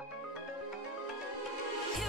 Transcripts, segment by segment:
You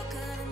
could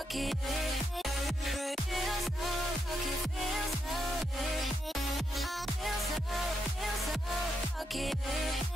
lucky. So lucky, so, so lucky.